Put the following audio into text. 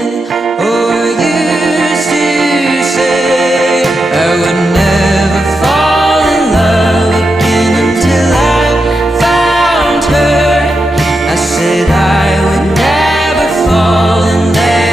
Oh, you used to say I wouldn't